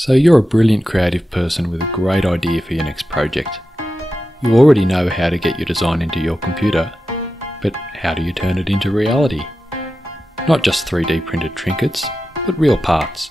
So you're a brilliant creative person with a great idea for your next project. You already know how to get your design into your computer, but how do you turn it into reality? Not just 3D printed trinkets, but real parts.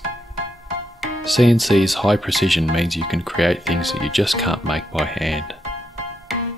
CNC's high precision means you can create things that you just can't make by hand.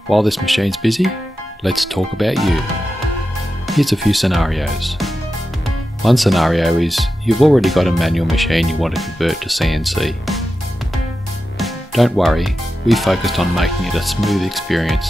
While this machine's busy, let's talk about you. Here's a few scenarios. One scenario is you've already got a manual machine you want to convert to CNC. Don't worry, we focused on making it a smooth experience.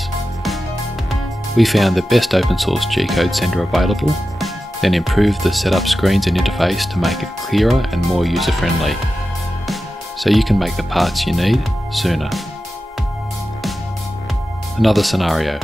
We found the best open source G-code sender available, then improved the setup screens and interface to make it clearer and more user friendly, so you can make the parts you need sooner. Another scenario.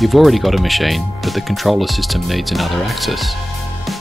You've already got a machine, but the controller system needs another access.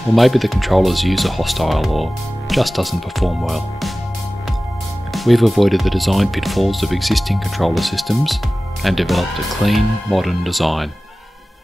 Or maybe the controller's user hostile or just doesn't perform well. We've avoided the design pitfalls of existing controller systems and developed a clean, modern design.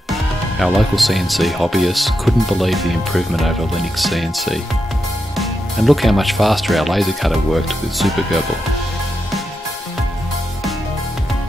Our local CNC hobbyists couldn't believe the improvement over Linux CNC. And look how much faster our laser cutter worked with Super Gerbil.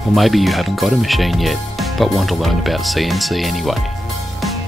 Or maybe you haven't got a machine yet, but want to learn about CNC anyway.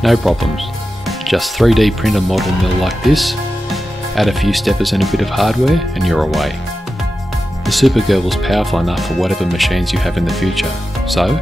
No problems, just 3D print a model mill like this, add a few steppers and a bit of hardware, and you're away. The Super Gerbil's powerful enough for whatever machines you have in the future, so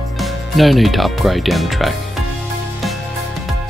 no need to upgrade down the track.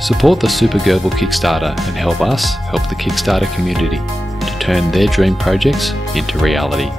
Support the Super Gerbil Kickstarter and help us help the Kickstarter community to turn their dream projects into reality.